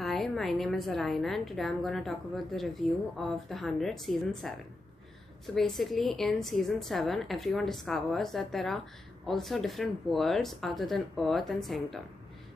Hi, my name is Arainna and today I'm going to talk about the review of The 100 season 7. So basically in season 7 everyone discovers that there are also different worlds other than Earth and Sanctum.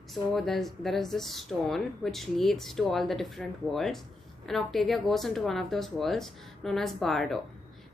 So there's there is this stone which leads to all the different worlds and Octavia goes into one of those worlds known as Bardo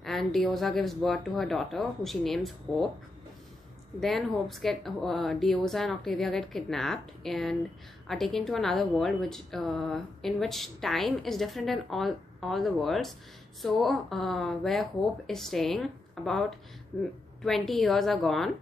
and Diyoza gives birth to her daughter who she names Hope then Hopes get uh, Diyoza and Octavia get kidnapped and are taken to another world, which uh, in which time is different in all all the worlds. So uh, where Hope is staying, about twenty years are gone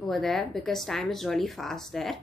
over there because time is really fast there.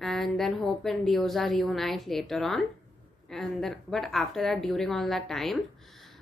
And then Hope and Diyoza reunite later on, and then but after that, during all that time,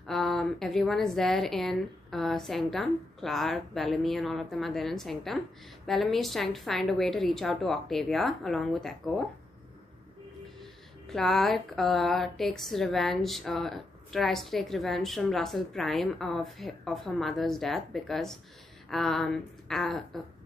um, everyone is there in uh, Sanctum. Clarke, Bellamy, and all of them are there in Sanctum. Bellamy is trying to find a way to reach out to Octavia along with Echo. Clarke uh, takes revenge, uh, tries to take revenge from Russell Prime of of her mother's death because um, uh,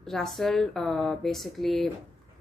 Russell uh, basically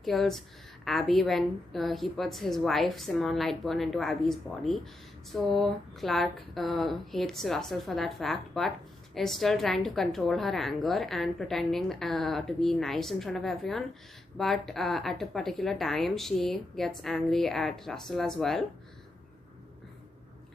kills Abby when uh, he puts his wife Simone Lightbourne into Abby's body. So Clarke uh, hates Russell for that fact, but is still trying to control her anger and pretending uh, to be nice in front of everyone. But uh, at a particular time, she gets angry at Russell as well.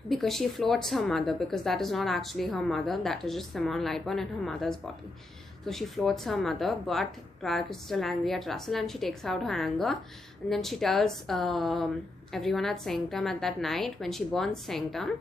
Because she floats her mother because that is not actually her mother. That is just Simone Lightbourne in her mother's body. So she floats her mother but Clarke is still angry at Russell and she takes out her anger. And then she tells um, everyone at Sanctum at that night when she burns Sanctum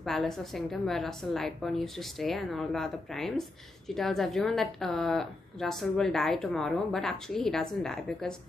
palace of Sanctum where Russell Lightbourne used to stay and all the other primes. She tells everyone that uh, Russell will die tomorrow, but actually he doesn't die because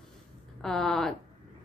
uh,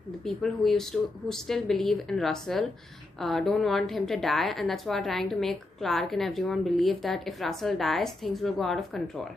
the people who used to who still believe in Russell uh, don't want him to die, and that's why trying to make Clarke and everyone believe that if Russell dies, things will go out of control,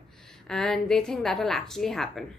and they think that will actually happen.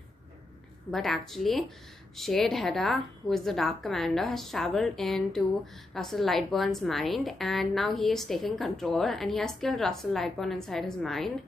But actually, Sheidheda, who is the Dark Commander, has traveled into Russell Lightbourne's mind and now he is taking control and he has killed Russell Lightbourne inside his mind.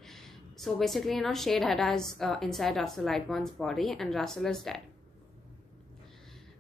So basically, you know, Sheidheda is uh, inside Russell Lightbourne's body and Russell is dead.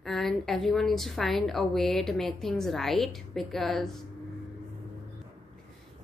And everyone needs to find a way to make things right because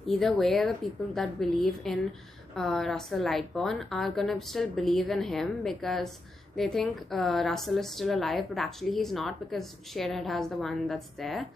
either way, the people that believe in uh, Russell Lightbourne are gonna still believe in him because they think uh, Russell is still alive, but actually he's not because Sheidheda has the one that's there.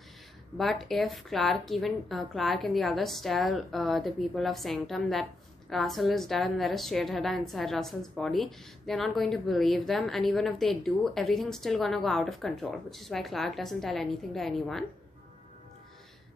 But if Clarke, even uh, Clarke and the others tell uh, the people of Sanctum that Russell is dead and there is Sheidheda inside Russell's body, they're not going to believe them. And even if they do, everything's still gonna go out of control, which is why Clarke doesn't tell anything to anyone.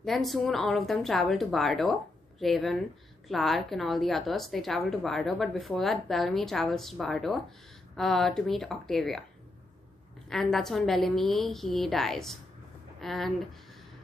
Then soon all of them travel to Bardo. Raven, Clarke, and all the others they travel to Bardo. But before that, Bellamy travels to Bardo uh, to meet Octavia. And that's when Bellamy he dies. And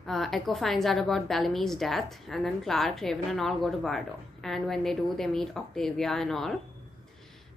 uh, Echo finds out about Bellamy's death, and then Clarke, Raven, and all go to Bardo. And when they do, they meet Octavia and all,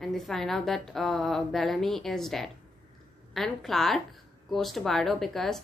and they find out that uh, Bellamy is dead. And Clarke goes to Bardo because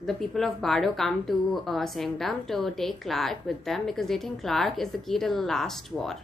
the people of Bardo come to uh, Sanctum to take Clarke with them because they think Clarke is the key to the last war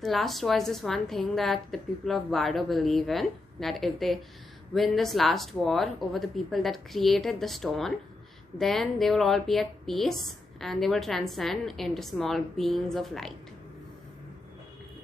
the last war is this one thing that the people of Bardo believe in that if they win this last war over the people that created the stone, then they will all be at peace and they will transcend into small beings of light.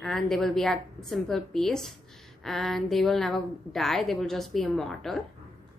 And they will be at simple peace and they will never die, they will just be immortal.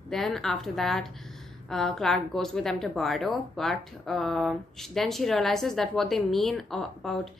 Then, after that, uh, Clarke goes with them to Bardo, but uh, then she realizes that what they mean about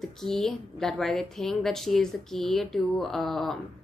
the key that why they think that she is the key to um,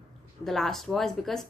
the last war is because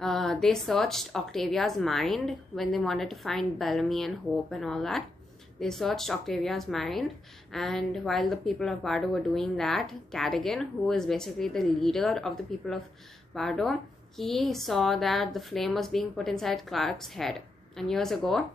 uh, they searched Octavia's mind when they wanted to find Bellamy and Hope and all that. They searched Octavia's mind, and while the people of Bardo were doing that, Cadogan, who is basically the leader of the people of Bardo, he saw that the flame was being put inside Clarke's head. And years ago,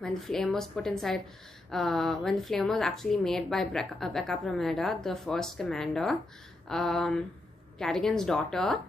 when the flame was put inside uh, when the flame was actually made by Becca, uh, Becca the first commander, um, Cadogan's daughter,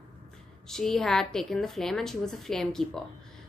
she had taken the flame and she was a flame keeper.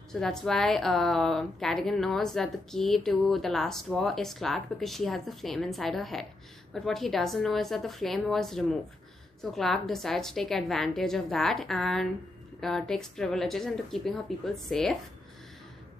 So that's why uh, Cadogan knows that the key to the last war is Clarke because she has the flame inside her head. But what he doesn't know is that the flame was removed. So Clarke decides to take advantage of that and uh, takes privileges into keeping her people safe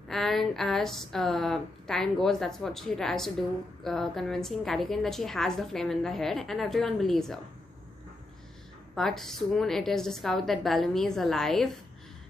and as uh, time goes that's what she tries to do uh, convincing Cadogan that she has the flame in the head and everyone believes her. But soon it is discovered that Bellamy is alive.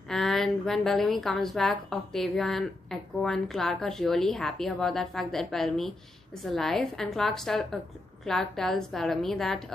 And when Bellamy comes back Octavia and Echo and Clarke are really happy about that fact that Bellamy is alive. And Clarke, tell, uh, Clarke tells Bellamy that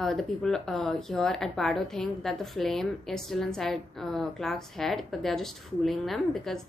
uh, the people uh, here at Bardo think that the flame is still inside uh, Clarke's head, but they're just fooling them because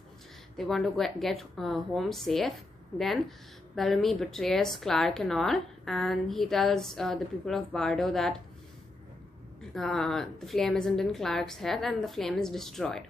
they want to get, get uh, home safe. Then Bellamy betrays Clarke and all, and he tells uh, the people of Bardo that uh, the flame isn't in Clarke's head and the flame is destroyed.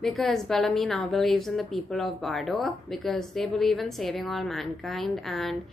Because Bellamy now believes in the people of Bardo because they believe in saving all mankind and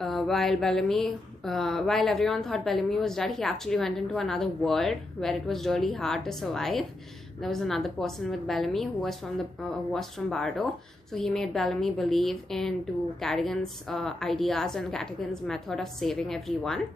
uh, while Bellamy, uh, while everyone thought Bellamy was dead, he actually went into another world where it was really hard to survive. There was another person with Bellamy who was from the uh, was from Bardo, so he made Bellamy believe into Cadogan's uh, ideas and Cadogan's method of saving everyone.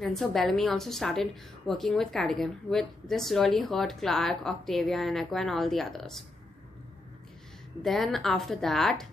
And so Bellamy also started working with Cadogan. With this really hurt Clarke, Octavia, and Echo, and all the others. Then after that,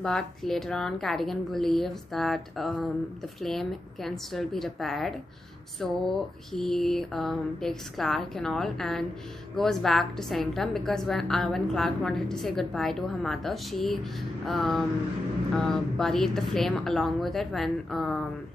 but later on Cadogan believes that um, the flame can still be repaired. So he um, takes Clarke and all and goes back to Sanctum because when uh, when Clarke wanted to say goodbye to her mother she um, uh, buried the flame along with it when um,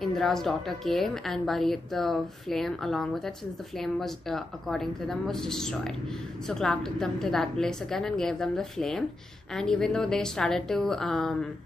Indra's daughter came and buried the flame along with it since the flame was, uh, according to them, was destroyed. So Clarke took them to that place again and gave them the flame. And even though they started to um,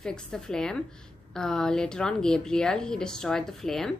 fix the flame, uh, later on Gabriel, he destroyed the flame.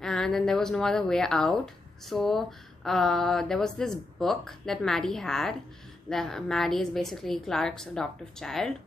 And then there was no other way out. So uh, there was this book that Madi had. The, Madi is basically Clarke's adoptive child.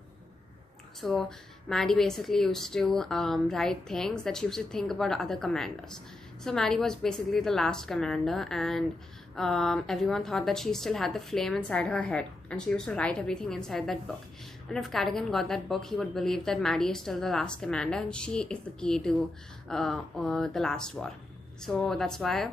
So Madi basically used to um, write things that she used to think about other commanders. So Madi was basically the last commander, and um, everyone thought that she still had the flame inside her head, and she used to write everything inside that book. And if Cadogan got that book, he would believe that Madi is still the last commander, and she is the key to uh, uh, the last war. So that's why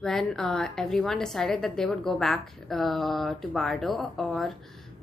when uh, everyone decided that they would go back uh, to Bardo or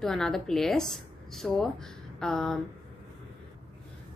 to another place, so um,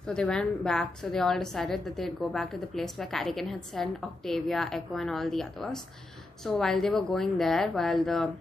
so they went back. So they all decided that they'd go back to the place where Cadogan had sent Octavia, Echo, and all the others. So while they were going there, while the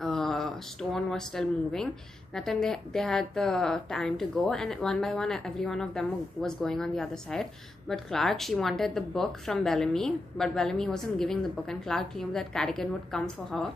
uh, stone was still moving, that time they, they had the time to go and one by one every one of them was going on the other side but clarke she wanted the book from bellamy but bellamy wasn't giving the book and clarke knew that cadogan would come for her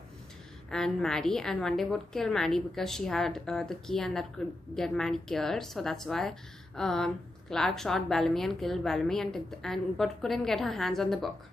and Madi and one day would kill Madi because she had uh, the key and that could get Madi killed so that's why um, Clarke shot Bellamy and killed Bellamy and, the, and but couldn't get her hands on the book.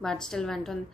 But still went on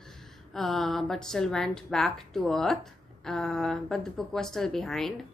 uh, but still went back to Earth uh, but the book was still behind.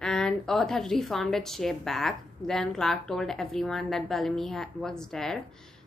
And Earth had reformed its shape back. Then Clarke told everyone that Bellamy was dead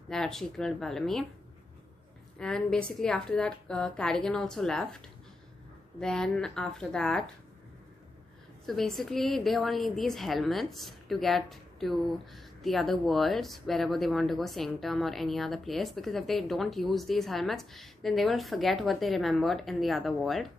that she killed Bellamy. And basically after that uh, also left then after that so basically they all need these helmets to get to the other worlds wherever they want to go sanctum or any other place because if they don't use these helmets then they will forget what they remembered in the other world.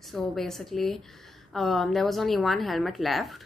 So basically um, there was only one helmet left.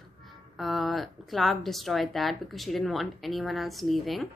Uh, clarke destroyed that because she didn't want anyone else leaving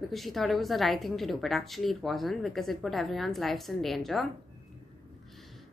because she thought it was the right thing to do but actually it wasn't because it put everyone's lives in danger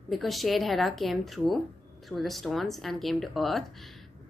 because Sheidheda came through through the stones and came to earth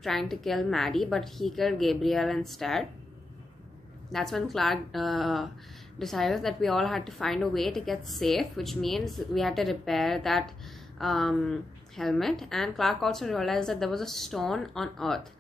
trying to kill Madi but he killed Gabriel instead. That's when Clarke uh, decided that we all had to find a way to get safe which means we had to repair that um, helmet. And Clarke also realized that there was a stone on earth.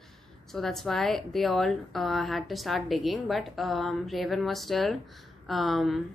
So that's why they all uh, had to start digging. But um, Raven was still um,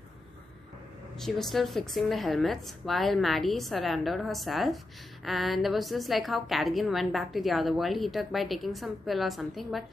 she was still fixing the helmets while Madi surrendered herself. And there was just like how Cadogan went back to the other world. He took by taking some pill or something. But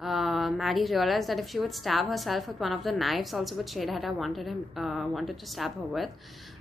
uh, Madi realized that if she would stab herself with one of the knives also which Shade had I wanted him uh, wanted to stab her with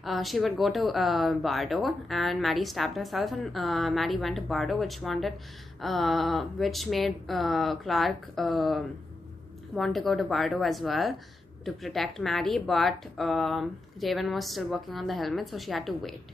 uh, she would go to uh, Bardo. And Madi stabbed herself and uh, Madi went to Bardo which wanted uh, which made uh, Clarke um, want to go to Bardo as well to protect Madi, but um, Raven was still working on the helmet, so she had to wait.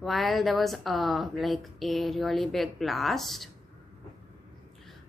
While there was uh, like a really big blast,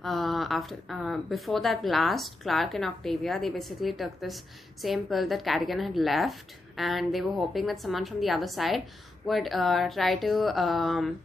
uh, after uh, before that blast, Clarke and Octavia they basically took this same pill that Carrigan had left, and they were hoping that someone from the other side would uh, try to um,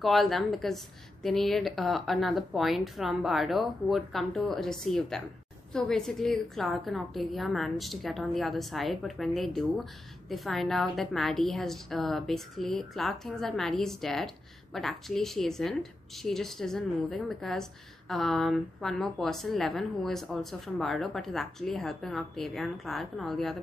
call them because they needed uh, another point from Bardo who would come to receive them. So basically, Clarke and Octavia manage to get on the other side, but when they do, they find out that Madi has uh, basically Clarke thinks that Madi is dead, but actually she isn't. She just isn't moving because um, one more person, Levin, who is also from Bardo, but is actually helping Octavia and Clarke and all the other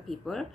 people.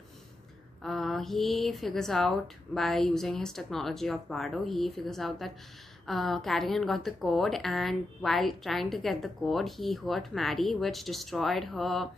Uh, he figures out by using his technology of Bardo, he figures out that uh, Carrigan got the code, and while trying to get the code, he hurt Madi, which destroyed her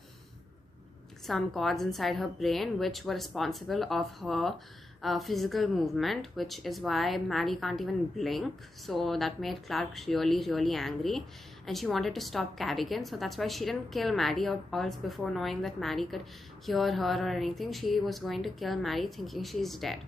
some cords inside her brain, which were responsible of her uh, physical movement, which is why Madi can't even blink. So that made Clarke really, really angry, and she wanted to stop Carrigan. So that's why she didn't kill Madi or else before knowing that Madi could hear her or anything. She was going to kill Madi, thinking she's dead,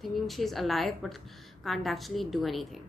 thinking she's alive but can't actually do anything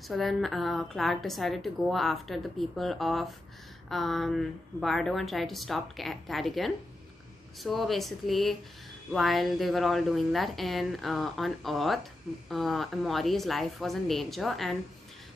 so then uh, Clarke decided to go after the people of um, Bardo and try to stop Cadogan. So basically, while they were all doing that, and uh, on Earth, uh, Emori's life was in danger, and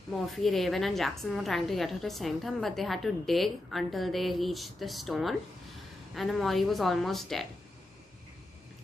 Murphy, Raven, and Jackson were trying to get her to Sanctum, but they had to dig until they reached the stone, and Emori was almost dead.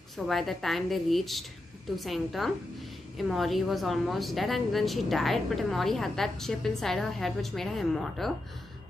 So by the time they reached to Sanctum, Emori was almost dead and then she died but Emori had that chip inside her head which made her immortal.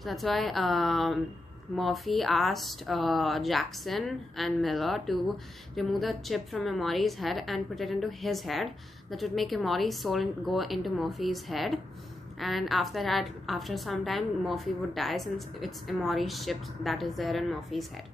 So that's why um, Murphy asked uh, Jackson and Miller to remove the chip from Emori's head and put it into his head. That would make Emori's soul go into Murphy's head. And after that after some time Murphy would die since it's Emori's chip that is there in Murphy's head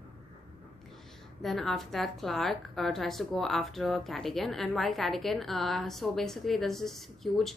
then after that clarke uh, tries to go after carrigan and while carrigan uh, so basically there's this huge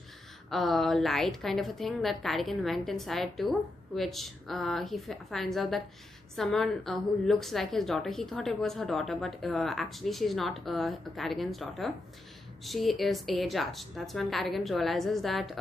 uh, light kind of a thing that carrigan went inside to which uh, he finds out that someone uh, who looks like his daughter he thought it was her daughter but uh, actually she's not carrigan's daughter. She is a judge. That's when carrigan realizes that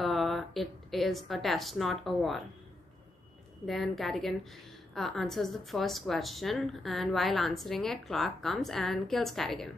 it is a test not a war. Then carrigan uh, answers the first question and while answering it Clarke comes and kills Carrigan.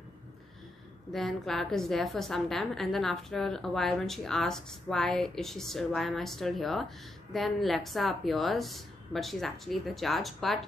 Then Clarke is there for some time and then after a while when she asks why is she still why am I still here? then Lexa appears but she's actually the judge but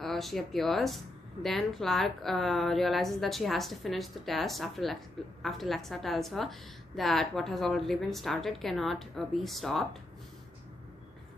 uh, she appears. Then Clarke uh, realizes that she has to finish the test after after Lexa tells her that what has already been started cannot uh, be stopped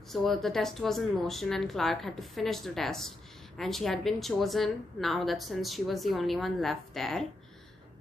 so the test was in motion and Clarke had to finish the test and she had been chosen now that since she was the only one left there.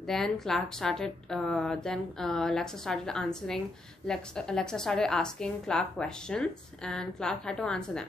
Then Clarke started, uh, then uh, Lexa started answering, Lex, uh, Alexa started asking Clarke questions and Clarke had to answer them.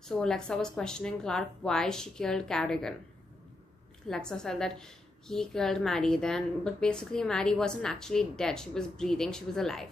So Lexa was questioning Clarke why she killed Carrigan. Lexa said that he killed Madi then, but basically Madi wasn't actually dead. She was breathing, she was alive.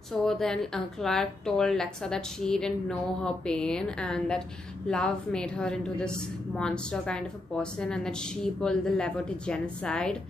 So then uh, Clarke told Lexa that she didn't know her pain and that love made her into this monster kind of a person and that she pulled the lever to genocide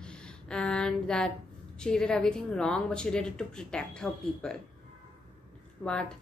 and that she did everything wrong but she did it to protect her people. But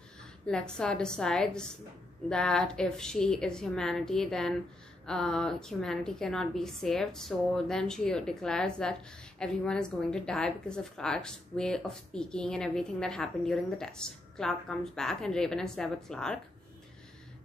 Lexa decides that if she is humanity then uh, humanity cannot be saved. So then she declares that everyone is going to die because of Clarke's way of speaking and everything that happened during the test. Clarke comes back and Raven is there with Clarke.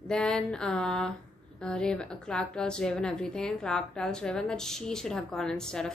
Then uh, uh, Raven, Clarke tells Raven everything and Clarke tells Raven that she should have gone instead of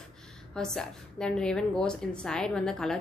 herself. Then Raven goes inside when the color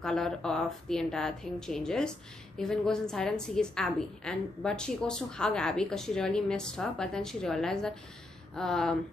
color of the entire thing changes. Raven goes inside and sees Abby, and but she goes to hug Abby because she really missed her. But then she realized that um,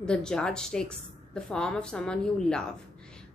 the judge takes the form of someone you love.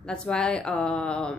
That's why uh,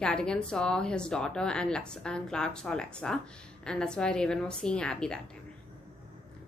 Carrigan saw his daughter and Lex and Clarke saw Lexa, and that's why Raven was seeing Abby that time.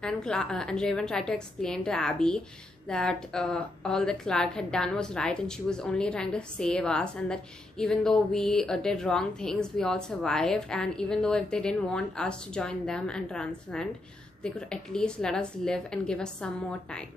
And Cla uh, and Raven tried to explain to Abby that uh, all that Clarke had done was right and she was only trying to save us and that even though we uh, did wrong things we all survived and even though if they didn't want us to join them and transplant they could at least let us live and give us some more time.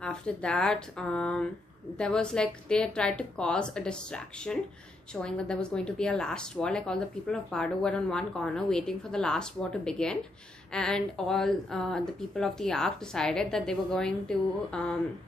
After that um, there was like they tried to cause a distraction showing that there was going to be a last war. Like all the people of bardo were on one corner waiting for the last war to begin. And all uh, the people of the ark decided that they were going to um,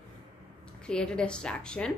create a distraction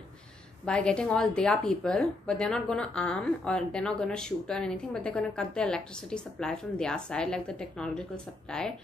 by getting all their people but they're not going to arm or they're not going to shoot or anything but they're going to cut the electricity supply from their side like the technological supply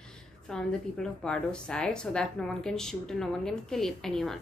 from the people of bardo's side so that no one can shoot and no one can kill anyone.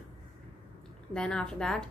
Then after that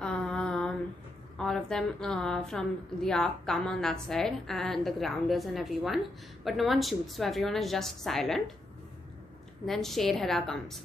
um, all of them uh, from the ark come on that side and the grounders and everyone but no one shoots so everyone is just silent. Then Sheidheda comes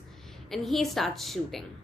and he starts shooting.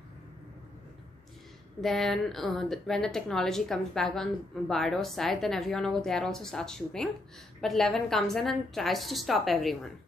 Then uh, when the technology comes back on Bardo's side then everyone over there also starts shooting. But Levin comes in and tries to stop everyone.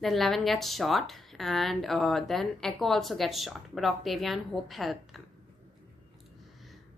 Then Levin gets shot and uh, then Echo also gets shot but Octavia and Hope help them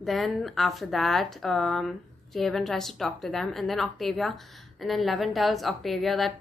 then after that um, Raven tries to talk to them. And then Octavia and then Levin tells Octavia that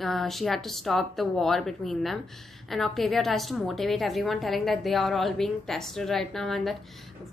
uh, she had to stop the war between them. And Octavia tries to motivate everyone telling that they are all being tested right now and that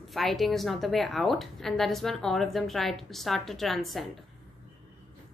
fighting is not the way out. And that is when all of them try to start to transcend.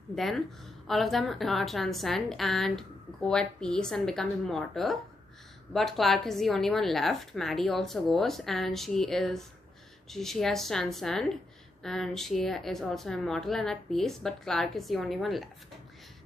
Then all of them uh, transcend and go at peace and become immortal. But Clarke is the only one left. Madi also goes and she is she, she has transcend and she is also immortal and at peace but Clarke is the only one left.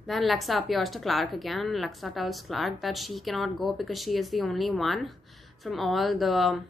Then Lexa appears to Clarke again. Lexa tells Clarke that she cannot go because she is the only one from all the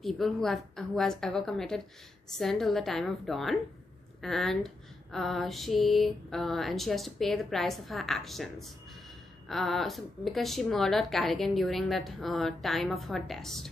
people who have who has ever committed sin till the time of dawn. And uh, she uh, and she has to pay the price of her actions. Uh, so because she murdered Carrigan during that uh, time of her test.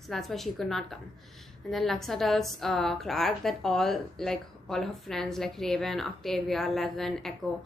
So that's why she could not come and then Lexa tells uh, Clarke that all like all her friends like Raven, Octavia, Levin, Echo,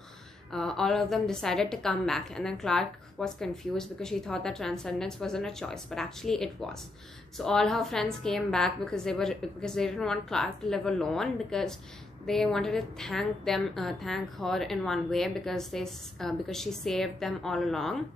uh, all of them decided to come back. And then Clarke was confused because she thought that transcendence wasn't a choice but actually it was. So all her friends came back because they were because they didn't want Clarke to live alone because they wanted to thank them uh, thank her in one way because they uh, because she saved them all along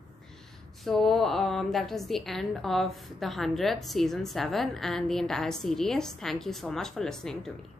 so um, that is the end of the 100th season 7 and the entire series. Thank you so much for listening to me